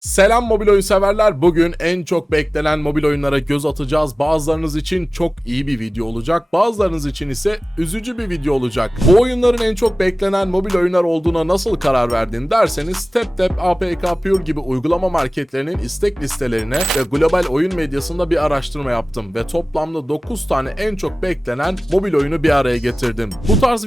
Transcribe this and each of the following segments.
Selam mobil oyun severler. Bugün en çok beklenen mobil oyunlara göz atacağız. Bazılarınız için çok iyi bir video olacak. Bazılarınız için ise üzücü bir video olacak. Bu oyunların en çok beklenen mobil oyunlar olduğuna nasıl karar verdin derseniz StepTap, APK Pure gibi uygulama marketlerinin istek listelerine ve global oyun medyasında bir araştırma yaptım ve toplamda 9 tane en çok beklenen mobil oyunu bir araya getirdim. Bu tarz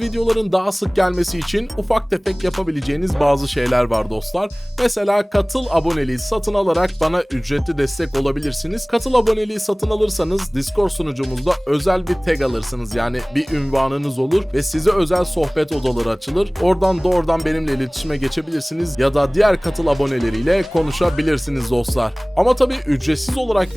videoların daha sık gelmesi için ufak tefek yapabileceğiniz bazı şeyler var dostlar. Mesela katıl aboneliği satın alarak bana ücretli destek olabilirsiniz. Katıl aboneliği satın alırsanız Discord sunucumuzda özel bir tag alırsınız. Yani bir ünvanınız olur ve size özel sohbet odaları açılır. Oradan doğrudan benimle iletişime geçebilirsiniz ya da diğer katıl aboneleriyle konuşabilirsiniz dostlar. Ama tabii ücretsiz olarak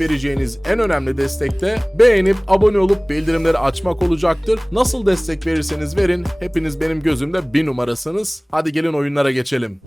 vereceğiniz en önemli destek de beğenip abone olup bildirimleri açmak olacaktır. Nasıl destek verirseniz verin hepiniz benim gözümde bir numarasınız. Hadi gelin oyunlara geçelim.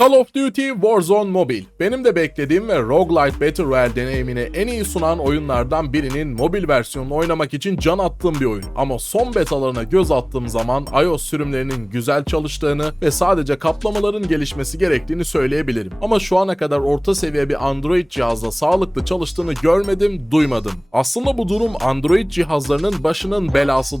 Call of Duty Warzone Mobile. Benim de beklediğim ve roguelite Battle Royale deneyimini en iyi sunan oyunlardan birinin mobil versiyonunu oynamak için can attığım bir oyun. Ama son betalarına göz attığım zaman iOS sürümlerinin güzel çalıştığını ve sadece kaplamaların gelişmesi gerektiğini söyleyebilirim. Ama şu ana kadar orta seviye bir Android cihazda sağlıklı çalıştığını görmedim, duymadım. Aslında bu durum Android cihazlarının başının belası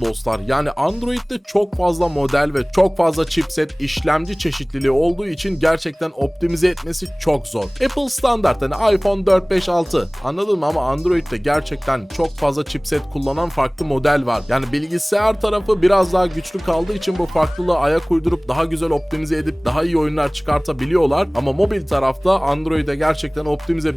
dostlar. Yani Android'de çok fazla model ve çok fazla chipset işlemci çeşitliliği olduğu için gerçekten optimize etmesi çok zor. Apple standart hani iPhone 4, 5, 6 anladın mı ama Android'de gerçekten çok fazla chipset kullanan farklı model var. Yani bilgisayar tarafı biraz daha güçlü kaldığı için bu farklılığı ayak uydurup daha güzel optimize edip daha iyi oyunlar çıkartabiliyorlar. Ama mobil tarafta Android'e gerçekten optimize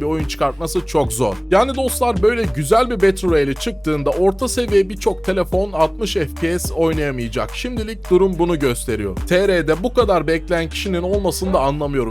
bir oyun çıkartması çok zor. Yani dostlar böyle güzel bir Battle Royale çıktığında orta seviye birçok telefon 60 FPS oynayamayacak. Şimdilik durum bunu gösteriyor. TR'de bu kadar bekleyen kişinin olmasını da.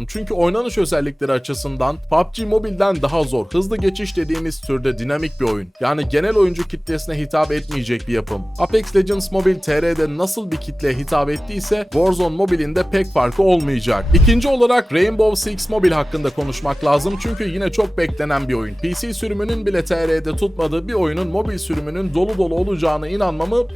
Çünkü oynanış özellikleri açısından PUBG Mobile'den daha zor. Hızlı geçiş dediğimiz türde dinamik bir oyun. Yani genel oyuncu kitlesine hitap etmeyecek bir yapım. Apex Legends Mobile TR'de nasıl bir kitleye hitap ettiyse Warzone Mobile'in de pek farkı olmayacak. İkinci olarak Rainbow Six Mobile hakkında konuşmak lazım çünkü yine çok beklenen bir oyun. PC sürümünün bile TR'de tutmadığı bir oyunun mobil sürümünün dolu dolu olacağına inanmamı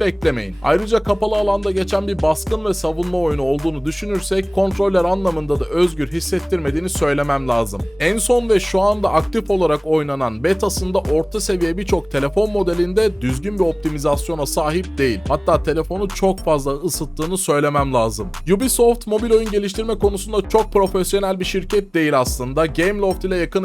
beklemeyin. Ayrıca kapalı alanda geçen bir baskın ve savunma oyunu olduğunu düşünürsek kontroller anlamında da özgür hissettirmediğini söylemem lazım. En son ve şu anda aktif olarak oynanan betasında orta seviye birçok telefon modelinde düzgün bir optimizasyona sahip değil. Hatta telefonu çok fazla ısıttığını söylemem lazım. Ubisoft mobil oyun geliştirme konusunda çok profesyonel bir şirket değil aslında. Gameloft ile yakın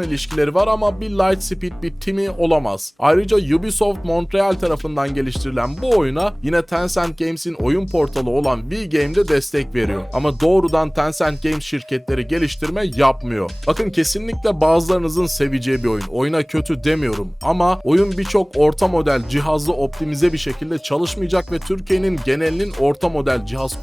ilişkileri var ama bir Lightspeed bir timi olamaz. Ayrıca Ubisoft Montreal tarafından geliştirilen bu oyuna yine Tencent Games'in oyun portalı olan V-Game'de destek veriyor. Ama doğrudan Tencent Games şirketleri geliştirme yapmıyor. Bakın kesinlikle bazılarınızın seveceği bir oyun. Oyuna kötü demiyorum ama oyun birçok orta model cihazlı optimize bir şekilde çalışmayacak ve Türkiye'nin genelinin orta model cihaz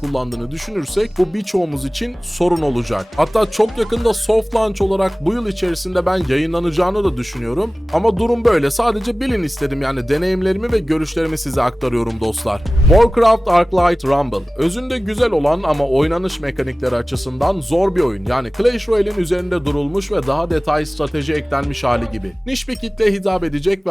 kullandığını düşünürsek bu birçoğumuz için sorun olacak. Hatta çok yakında soft launch olarak bu yıl içerisinde ben yayınlanacağını da düşünüyorum. Ama durum böyle. Sadece bilin istedim yani deneyimlerimi ve görüşlerimi size aktarıyorum dostlar. Warcraft Arclight Rumble. Özünde güzel olan ama oynanış mekanikleri açısından zor bir oyun. Yani Clash Royale'in üzerinde durulmuş ve daha detay strateji eklenmiş hali gibi. Niş bir kitleye hitap edecek ve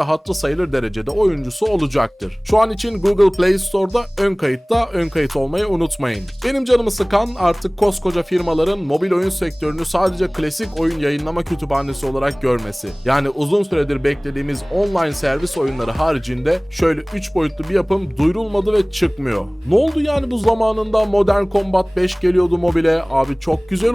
hatırı sayılır derecede oyuncusu olacaktır. Şu an için Google Play Store'da ön kayıtta ön kayıt olmayı unutmayın. Benim canımı sıkan artık koskoca firmaların mobil oyun sektörünü sadece klasik oyun yayınlama kütüphanesi olarak görmesi. Yani uzun süredir beklediğimiz online servis oyunları haricinde şöyle 3 boyutlu bir yapım duyurulmadı ve çıkmıyor. Ne oldu yani bu zamanında Modern Combat 5 geliyordu mobile. Abi çok güzel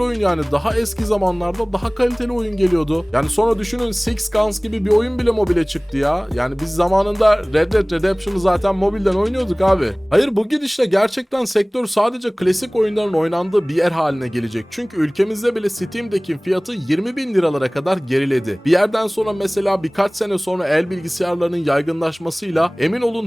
oyun yani daha eski zamanlarda daha kaliteli oyun geliyordu. Yani sonra düşünün Six Guns gibi bir oyun bile mobile çıktı ya. Yani biz zamanında Red Dead Redemption'ı zaten mobilden oynuyorduk abi. Hayır bu gidişle gerçekten sektör sadece klasik oyunların oynandığı bir yer haline gelecek. Çünkü ülkemizde bile Steam'deki fiyatı 20 bin liralara kadar geriledi. Bir yerden sonra mesela birkaç sene sonra el bilgisayarlarının yaygınlaşmasıyla emin olun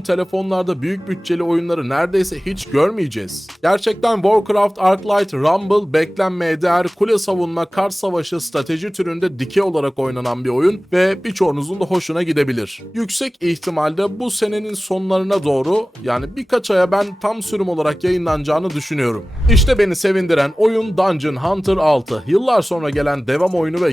telefonlarda büyük bütçeli oyun oyunları neredeyse hiç görmeyeceğiz. Gerçekten Warcraft, Arclight, Rumble, beklenmeye değer, kule savunma, kart savaşı, strateji türünde dikey olarak oynanan bir oyun ve birçoğunuzun da hoşuna gidebilir. Yüksek ihtimalle bu senenin sonlarına doğru yani birkaç aya ben tam sürüm olarak yayınlanacağını düşünüyorum. İşte beni sevindiren oyun Dungeon Hunter 6. Yıllar sonra gelen devam oyunu ve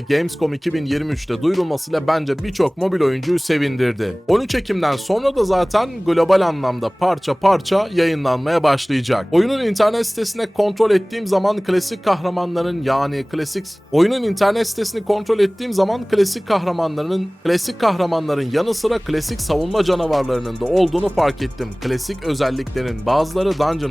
Gamescom 2023'te duyurulmasıyla bence birçok mobil oyuncuyu sevindirdi. 13 Ekim'den sonra da zaten global anlamda parça parça yayınlanmaya başlayacak. Oyunun internet sitesine kontrol ettiğim zaman klasik kahramanların yani klasik oyunun internet sitesini kontrol ettiğim zaman klasik kahramanlarının klasik kahramanların yanı sıra klasik savunma canavarlarının da olduğunu fark ettim. Klasik özelliklerin bazıları Dungeon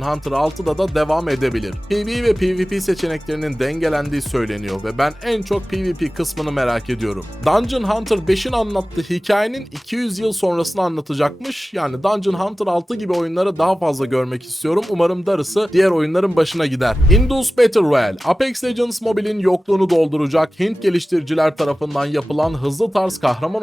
Hunter 6'da da devam edebilir. PvE ve PvP seçeneklerinin dengelendiği söyleniyor ve ben en çok PvP kısmını merak ediyorum. Dungeon Hunter 5'in anlattığı hikayenin 200 yıl sonrasını anlatacakmış. Yani Dungeon Hunter 6 gibi oyunları daha fazla görmek istiyorum. Umarım darısı diğer oyunların başına gider. Indus Battle Royale, Apex Legends Mobile'in yokluğunu dolduracak Hint geliştiriciler tarafından yapılan hızlı tarz kahraman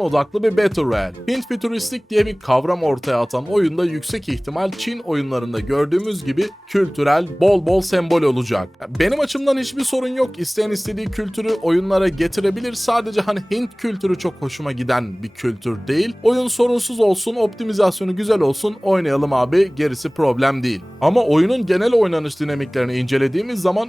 odaklı bir Battle Royale. Hint fütüristik diye bir kavram ortaya atan oyunda yüksek ihtimal Çin oyunlarında gördüğümüz gibi kültürel, bol bol sembol olacak. Benim açımdan hiçbir sorun yok. İsteyen istediği kültürü oyunlara getirebilir. Sadece hani Hint kültürü çok hoşuma giden bir kültür değil. Oyun sorunsuz olsun, optimizasyonu güzel olsun, oynayalım abi. Gerisi problem değil. Ama oyunun genel oynanış dinamiklerini incelediğimiz zaman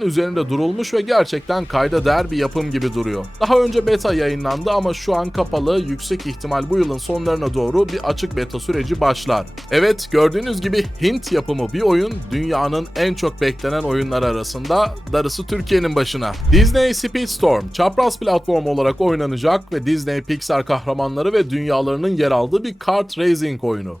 üzerinde durulmuş ve gerçekten kayda değer bir yapım gibi duruyor. Daha önce beta yayınlandı ama şu an kapalı. Yüksek ihtimal bu yılın sonlarına doğru bir açık beta süreci başlar. Evet, gördüğünüz gibi Hint yapımı bir oyun dünyanın en çok beklenen oyunları arasında darısı Türkiye'nin başına. Disney Speedstorm çapraz platform olarak oynanacak ve Disney Pixar kahramanları ve dünyalarının yer aldığı bir kart racing oyunu.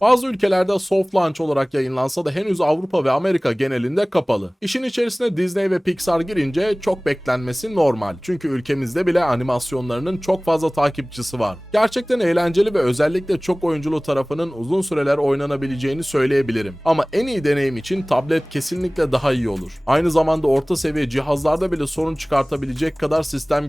Bazı ülkelerde soft launch olarak yayınlansa da henüz Avrupa ve Amerika genelinde kapalı. İşin içerisine Disney ve Pixar girince çok beklenmesi normal. Çünkü ülkemizde bile animasyonlarının çok fazla takipçisi var. Gerçekten eğlenceli ve özellikle çok oyunculu tarafının uzun süreler oynanabileceğini söyleyebilirim. Ama en iyi deneyim için tablet kesinlikle daha iyi olur. Aynı zamanda orta seviye cihazlarda bile sorun çıkartabilecek kadar sistem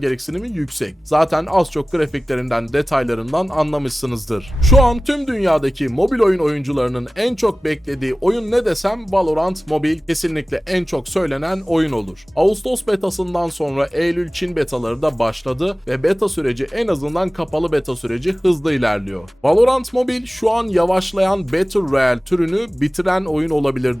gereksinimi yüksek. Zaten az çok grafiklerinden, detaylarından anlamışsınızdır. Şu an tüm dünyadaki mobil oyun oyuncularının en çok beklediği oyun ne desem Valorant Mobil kesinlikle en çok söylenen oyun olur. Ağustos betasından sonra Eylül Çin betaları da başladı ve beta süreci en azından kapalı beta süreci hızlı ilerliyor. Valorant Mobil şu an yavaşlayan Battle Royale türünü bitiren oyun olabilir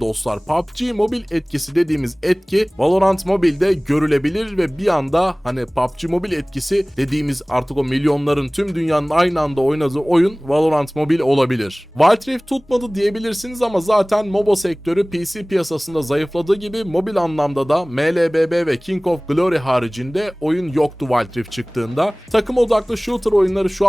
dostlar. PUBG Mobil etkisi dediğimiz etki Valorant Mobil'de görülebilir ve bir anda hani PUBG Mobil etkisi dediğimiz artık o milyonların tüm dünyanın aynı anda oynadığı oyun Valorant Mobil olabilir. Wild Rift tutmadı diyebilirsiniz ama zaten MOBA sektörü PC piyasasında zayıfladığı gibi mobil anlamda da MLBB ve King of Glory haricinde oyun yoktu Wild Rift çıktığında. Takım odaklı shooter oyunları şu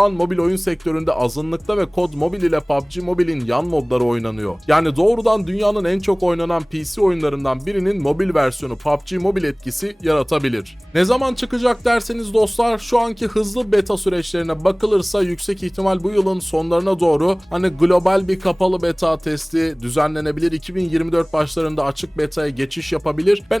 an mobil oyun sektöründe azınlıkta ve COD Mobile ile PUBG Mobile'in yan modları oynanıyor. Yani doğrudan dünyanın en çok oynanan PC oyunlarından birinin mobil versiyonu PUBG Mobile etkisi yaratabilir. Ne zaman çıkacak derseniz dostlar şu anki hızlı beta süreçlerine bakılırsa yüksek ihtimal bu yılın sonlarına doğru hani global bir kapalı beta testi düzenlenebilir. 2024 başlarında açık beta'ya geçiş yapabilir. Ben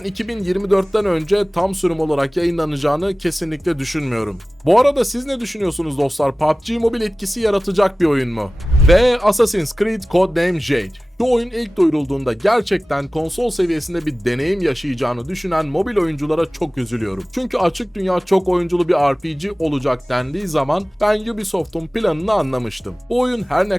2024'ten önce tam sürüm olarak yayınlanacağını kesinlikle düşünmüyorum. Bu arada siz ne düşünüyorsunuz dostlar? PUBG Mobile etkisi yaratacak bir oyun mu? Ve Assassin's Creed Codename Jade. Bu oyun ilk duyurulduğunda gerçekten konsol seviyesinde bir deneyim yaşayacağını düşünen mobil oyunculara çok üzülüyorum. Çünkü açık dünya çok oyunculu bir RPG olacak dendiği zaman ben Ubisoft'un planını anlamıştım. Bu oyun her ne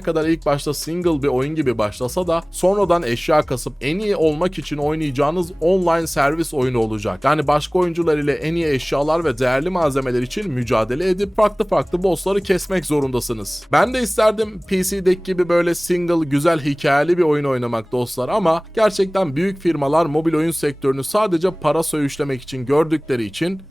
kadar ilk başta single bir oyun gibi başlasa da sonradan eşya kasıp en iyi olmak için oynayacağınız online servis oyunu olacak. Yani başka oyuncular ile en iyi eşyalar ve değerli malzemeler için mücadele edip farklı farklı bossları kesmek zorundasınız. Ben de isterdim PC'deki gibi böyle single güzel hikayeli bir oyun oynamak dostlar ama gerçekten büyük firmalar mobil oyun sektörünü sadece para söğüşlemek için gördükleri için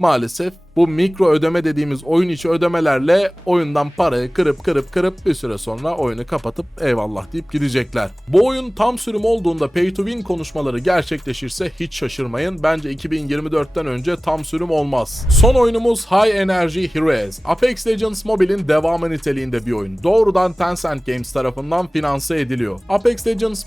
maalesef bu mikro ödeme dediğimiz oyun içi ödemelerle oyundan parayı kırıp kırıp kırıp bir süre sonra oyunu kapatıp eyvallah deyip gidecekler. Bu oyun tam sürüm olduğunda pay to win konuşmaları gerçekleşirse hiç şaşırmayın. Bence 2024'ten önce tam sürüm olmaz. Son oyunumuz High Energy Heroes. Apex Legends Mobile'in devamı niteliğinde bir oyun. Doğrudan Tencent Games tarafından finanse ediliyor. Apex Legends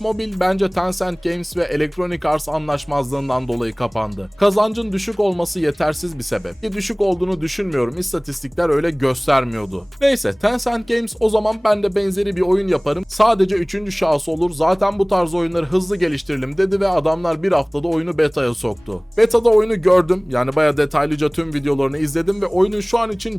Mobile bence Tencent Games ve Electronic Arts anlaşmazlığından dolayı kapandı. Kazancın düşük olması yetersiz bir sebep. Ki düşük olduğunu düşünmüyorum. İstatistikler öyle göstermiyordu. Neyse Tencent Games o zaman ben de benzeri bir oyun yaparım. Sadece üçüncü şahıs olur. Zaten bu tarz oyunları hızlı geliştirelim dedi ve adamlar bir haftada oyunu beta'ya soktu. Beta'da oyunu gördüm. Yani baya detaylıca tüm videolarını izledim ve oyunun şu an için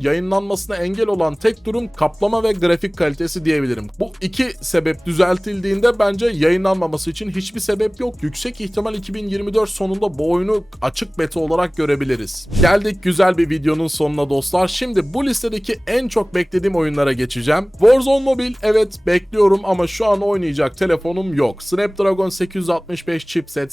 yayınlanmasına engel olan tek durum kaplama ve grafik kalitesi diyebilirim. Bu iki sebep düzeltildiğinde bence yayınlanmaması için hiçbir sebep yok. Yüksek ihtimal 2024 sonunda bu oyunu açık beta olarak görebiliriz. Geldik güzel bir videonun sonuna dostlar. Şimdi bu listedeki en çok beklediğim oyunlara geçeceğim. Warzone Mobile evet bekliyorum ama şu an oynayacak telefonum yok. Snapdragon 865 chipset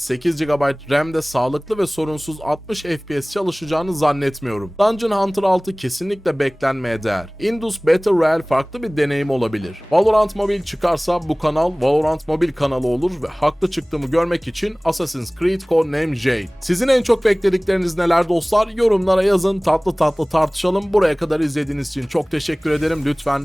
8 GB RAM'de sağlıklı ve sorunsuz 60 FPS çalışacağını zannetmiyorum. Dungeon Hunter 6 kesinlikle beklenmeye değer. Indus Battle Royale farklı bir deneyim olabilir. Valorant Mobile çıkarsa bu kanal Valorant Mobile kanalı olur ve haklı çıktığımı görmek için Assassin's Creed Codename Jade. Sizin en çok bekledikleriniz neler dostlar? Yorumlara yazın tatlı tatlı tartışalım. Buraya kadar izlediğiniz için çok teşekkür ederim. Lütfen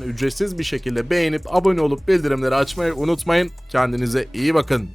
ücretsiz bir şekilde beğenip abone olup bildirimleri açmayı unutmayın. Kendinize iyi bakın.